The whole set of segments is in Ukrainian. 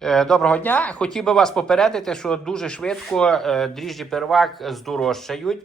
Е, Доброго дня. Хотів би вас попередити, що дуже швидко е, дріжджі первак здорожчають.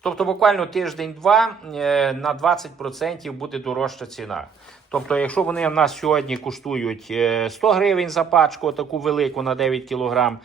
Тобто, буквально тиждень-два е, на 20% буде дорожча ціна. Тобто, якщо вони в нас сьогодні коштують е, 100 гривень за пачку, таку велику на 9 кг,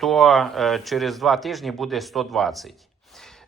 то через два тижні буде 120.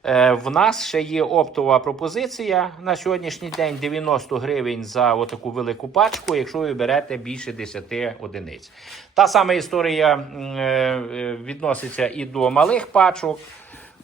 Е, В нас ще є оптова пропозиція на сьогоднішній день 90 гривень за отаку велику пачку, якщо ви берете більше 10 одиниць. Та сама історія е, відноситься і до малих пачок.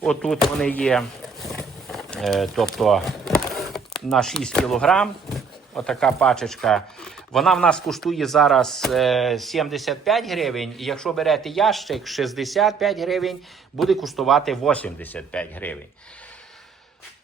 Отут вони є. Е, Тобто на 6 кілограм. Отака пачечка. Вона в нас коштує зараз е, 75 гривень. І якщо берете ящик 65 гривень, буде коштувати 85 гривень.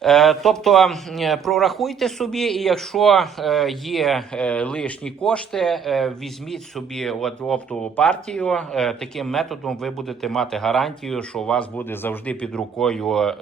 Е, Тобто е, прорахуйте собі, і якщо е, є лишні кошти, візьміть собі оптову партію. Таким методом ви будете мати гарантію, що у вас буде завжди під рукою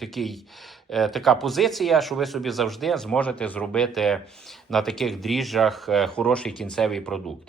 такий, така позиція, що ви собі завжди зможете зробити на таких дріжджах хороший кінцевий продукт.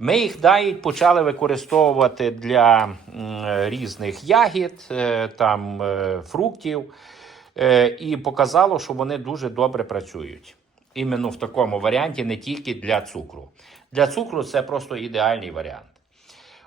Ми їх навіть почали використовувати для різних ягід, е, там е, фруктів. Е, і показало, що вони дуже добре працюють. Іменно в такому варіанті, не тільки для цукру. Для цукру це просто ідеальний варіант.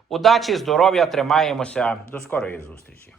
Удачі, здоров'я, тримаємося. До скорої зустрічі!